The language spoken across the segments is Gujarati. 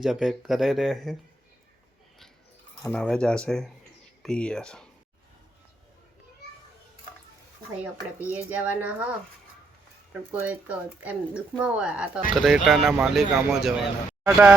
બીજા પેક કરાઈ રહ્યા છે અને હવે જશે પિયર ભાઈ આપણે પિયર જવાના હો પણ કોઈ તો એમ દુઃખમાં હોય આ તો ક્રેટાના માલિક આમો જવાના ટાટા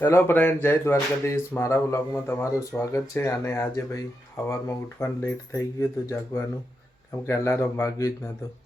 હેલો ફ્રેન્ડ જય દ્વારકાધીશ મારા વ્લોગમાં તમારું સ્વાગત છે અને આજે ભાઈ સવારમાં ઉઠવાનું લેટ થઈ ગયું હતું જાગવાનું કેમ કે અલાર્મ વાગ્યું જ નહોતું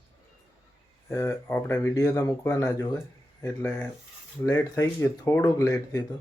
આપણે વીડિયો તો મૂકવાના જ હોય, એટલે લેટ થઈ ગયું, થોડુંક લેટ થયું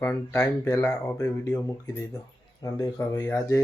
પણ ટાઈમ પહેલાં આપણે વીડિયો મૂકી દીધો. અને દેખો ભાઈ, આજે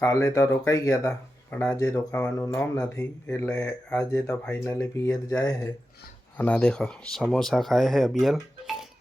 કાલે તો રોકાઈ ગયા હતા પણ આજે રોકાવાનું નામ નથી, એટલે આજે તો ફાઇનલી પિયર જાય છે. અને દેખો, સમોસા ખાય છે અબિયલ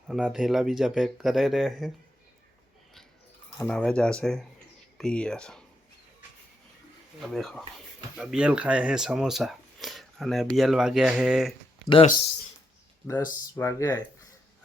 અને આ થેલા બીજા પેક કરાઈ રહ્યા છે, અને હવે જશે પિયર દેખો અબિયલ ખાય છે સમોસા. અને અબિયલ વાગ્યા હે દસ. દસ વાગ્યા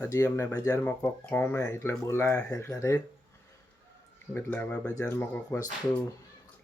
હજી અમને બજારમાં કોઈક કોમ હે, એટલે બોલાયા હે ઘરે. એટલે હવે બજારમાં કોઈક વસ્તુ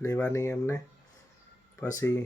લેવાની અમને પછી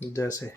જશે.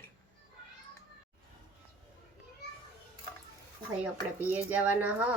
ભાઈ, આપણે પિયર જવાના હો.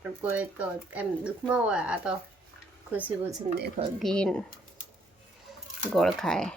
પણ કોઈ તો એમ દુઃખમાં હોય, આ તો ખુશી ખુશી દેખો, ઘીન ગોળ ખાય.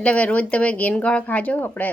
એટલે હવે રોજ તમે ઘીન ગોળ ખાજો આપણે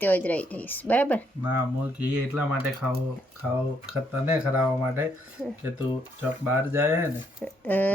તેઓ જ રહી જઈશ. બરાબર? ના હું ઘી એટલા માટે ખાવો ખાવો તને ખરાવવા માટે કે તું ચોક બહાર જાય ને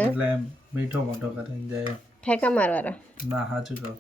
એટલે એમ મીઠો મોટો કરીને જાય. ઠેકા મારવાના? ના સાચું કહું.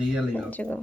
રિયલી કહું.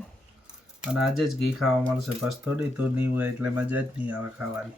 અને આજે જ ઘી ખાવા મળશે બસ થોડી તો નહીં હોય એટલે મજા જ નહીં આવે ખાવાની.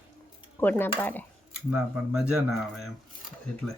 કોટ ના પાડે. ના પણ મજા ના આવે એમ એટલે.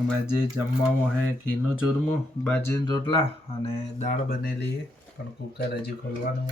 અમે જે જમવામાં હે ઘીનું ચૂરમું બાજરીના રોટલા અને દાળ બનેલી પણ કુકર હજી ખોલવાનું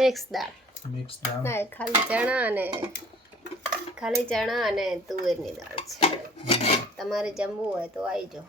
મિક્સ દાળ. મિક્સ દાળ. ના ખાલી ચણા અને ખાલી ચણા અને તુવેરની દાળ છે. તમારે જમવું હોય તો આવી જાઓ.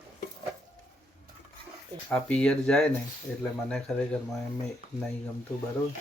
આ પિયર જાય ને એટલે મને ખરેખર એમ નહીં ગમતું બરાબર?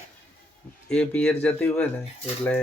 એ પિયર જતી હોય ને એટલે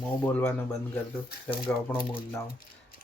હું બોલવાનું બંધ કરી દઉં કેમ કે આપણો મૂડ ના હોય.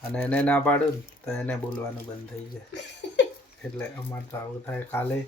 અને એને ના પાડું તો એને બોલવાનું બંધ થઈ જાય. એટલે અમારે તો આવું થાય. કાલે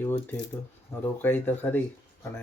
એવું જ થયું હતું. રોકાઈ તો ખરી, પણ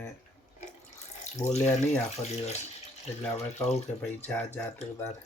બોલ્યા નહીં આખો દિવસ. એટલે હવે કહું કે ભાઈ જા જા તારે.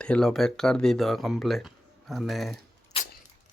થેલો પેક કરી દીધો કમ્પ્લેટ અને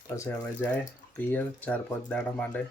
પછી હવે જાય પિયર ચાર, પાંચ દાડા માટે.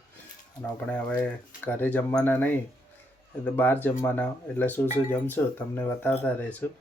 અને આપણે હવે ઘરે જમવાના નહીં, એટલે બહાર જમવાના. એટલે શું શું જમશું? તમને બતાવતા રહીશું.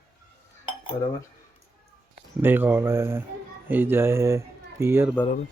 બરાબર? દેખો હવે એ જાય છે પિયર બરાબર?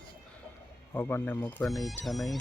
આપણને મૂકવાની ઈચ્છા નહીં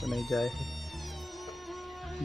તો નહીં જાય છે.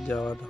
જવા દો.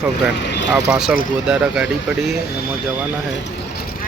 ફ્રેન્ડ આ પાછળ ગોદારા ગાડી પડી એમાં જવાના છે.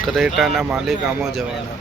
ક્રેટાના માલિક આમાં જવાના.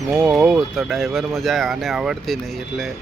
હું હોઉં તો ડ્રાઈવરમાં જાય આને આવડતી નહીં એટલે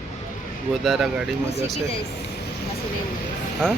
ગોદારા ગાડીમાં જશે. હા?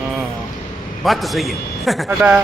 હા વાત તો સહી ટાટા.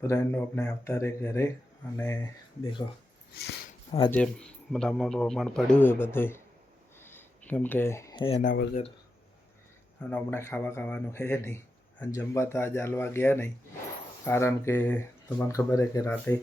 બધાનો આપણે આવતા રહે ઘરે અને દેખો આજે રમણ વમણ પડ્યું એ બધું. કેમ કે એના વગર અને હમણાં ખાવા ખાવાનું હે નહીં. અને જમવા તો આજે હાલવા ગયા નહીં. કારણ કે તમને ખબર છે કે રાતે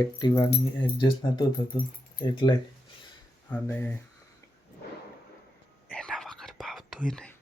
એક્ટિવાની એડજસ્ટ નહોતું થતું એટલે અને એના વગર ભાવતું નહીં.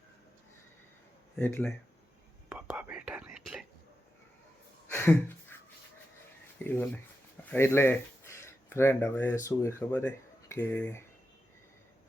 એટલે પપ્પા બેઠા ને એટલે. એવું નહીં. એટલે ફ્રેન્ડ હવે શું એ ખબર છે કે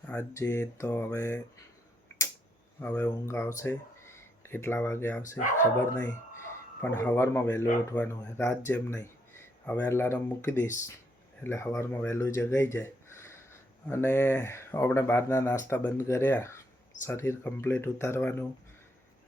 આજે તો હવે હવે ઊંઘ આવશે? કેટલા વાગે આવશે? ખબર નહીં. પણ સવારમાં વહેલું ઉઠવાનું રાત જેમ નહીં. હવે અલાર્મ મૂકી દઈશ. એટલે સવારમાં વહેલું જગાઈ જાય. અને આપણે બહારના નાસ્તા બંધ કર્યા. શરીર કમ્પ્લીટ ઉતારવાનું.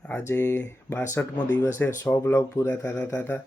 આજે બાસઠમો દિવસે સો બ્લોગ પૂરા થતા થતા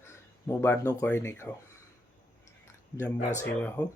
હું બહારનું કોઈ નહીં ખાઉં. જમવા સિવાય હો.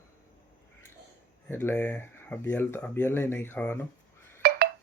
એટલે અભિયાલ અભિયાલ નહીં ખાવાનું.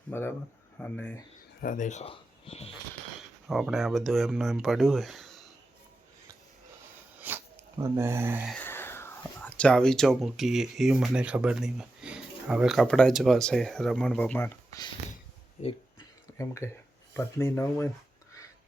બરાબર? અને આ દેખો. આપણે આ બધું એમનું એમ પડ્યું હોય. અને ચાવી ચો મૂકી, એ મને ખબર નહીં. હવે કપડાં જ હશે રમણ ભમણ એક એમ કે, પત્ની ન હોય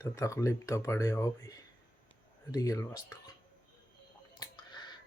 તો તકલીફ તો પડે હો રિયલ વસ્તુ.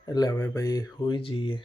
એટલે હવે ભાઈ હોઈ જઈએ.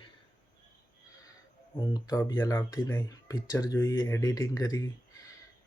ઊંઘ તો અભિયાલ આવતી નહીં. પિક્ચર જોઈએ એડિટિંગ કરી,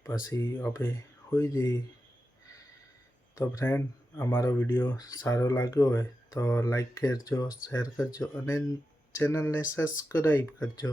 પછી હવે હોઈ જઈએ. તો ફ્રેન્ડ અમારો વીડિયો સારો લાગ્યો હોય તો લાઈક કરજો શેર કરજો અને ચેનલને સબસ્ક્રાઈબ કરજો.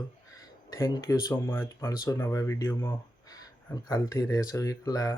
થેન્ક યુ સો મચ મળશો નવા વિડીયોમાં અને કાલથી રહેશો એકલા.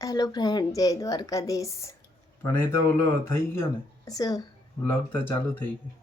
હેલો ફ્રેન્ડ જય દ્વારકાધીશ. પણ એ તો ઓલો થઈ ગયો ને? શું? વ્લોગ તો ચાલુ થઈ ગયો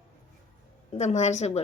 તમારે શું બોલો